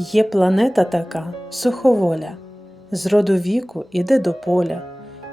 Є планета така суховоля, з роду віку іде до поля,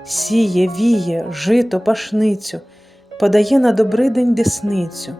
сіє, віє, жито, пашницю, подає на добрий день десницю,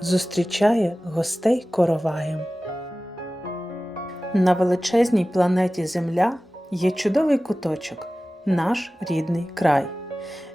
зустрічає гостей короваєм. На величезній планеті Земля є чудовий куточок, наш рідний край.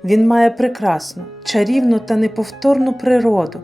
Він має прекрасну, чарівну та неповторну природу,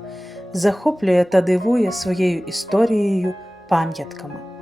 захоплює та дивує своєю історією, пам'ятками.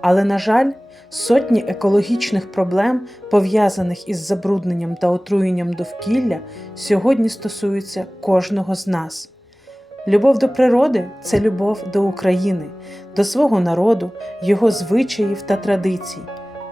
Але, на жаль, сотні екологічних проблем, пов'язаних із забрудненням та отруєнням довкілля, сьогодні стосуються кожного з нас. Любов до природи це любов до України, до свого народу, його звичаїв та традицій.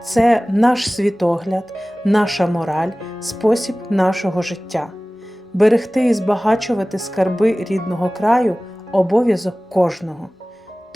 Це наш світогляд, наша мораль, спосіб нашого життя. Берегти і збагачувати скарби рідного краю обов'язок кожного.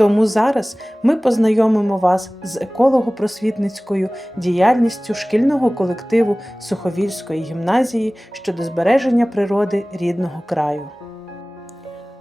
Тому зараз ми познайомимо вас з еколого-просвітницькою діяльністю шкільного колективу Суховільської гімназії щодо збереження природи рідного краю.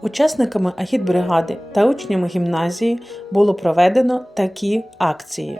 Учасниками агітбригади та учнями гімназії було проведено такі акції: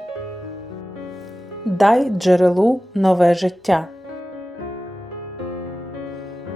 Дай джерелу нове життя.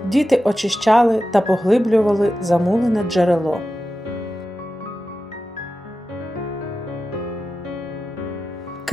Діти очищали та поглиблювали замулене джерело.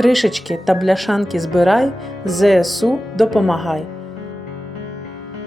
Кришечки та бляшанки збирай, ЗСУ допомагай.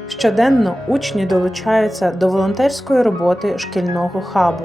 Щоденно учні долучаються до волонтерської роботи шкільного хабу.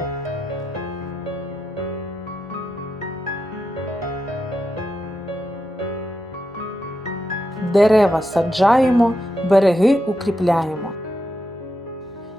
Дерева саджаємо, береги укріпляємо.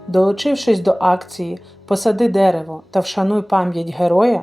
Долучившись до акції Посади дерево та вшануй пам'ять героя,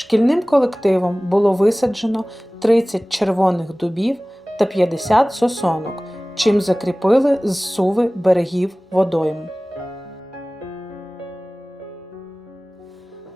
шкільним колективом було висаджено 30 червоних дубів та 50 сосонок, чим закріпили зсуви берегів водойм.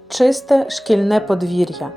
Чисте шкільне подвір'я.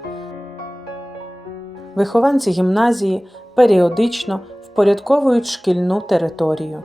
Вихованці гімназії періодично впорядковують шкільну територію.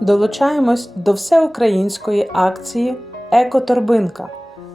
Долучаємось до всеукраїнської акції Екоторбинка.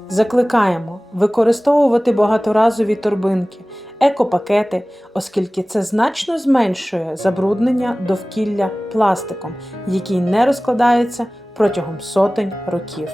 Закликаємо використовувати багаторазові торбинки, екопакети, оскільки це значно зменшує забруднення довкілля пластиком, який не розкладається протягом сотень років.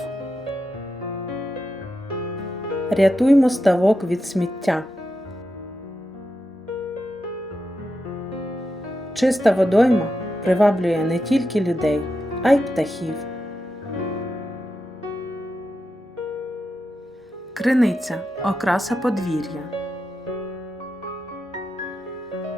Рятуймо ставок від сміття. Чиста водойма приваблює не тільки людей, а й птахів. Криниця окраса подвір'я.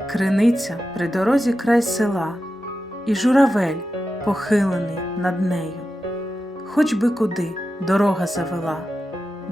Криниця при дорозі край села, і журавель похилений над нею. Хоч би куди дорога завела,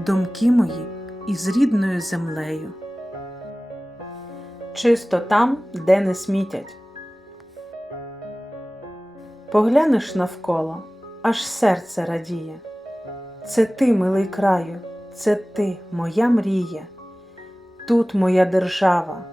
думки мої із рідною землею. Чисто там, де не смітять. Поглянеш навколо, аж серце радіє. Це ти, милий краю, це ти, моя мрія. Тут моя держава,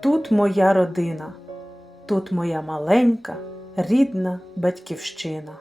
тут моя родина, тут моя маленька, рідна батьківщина.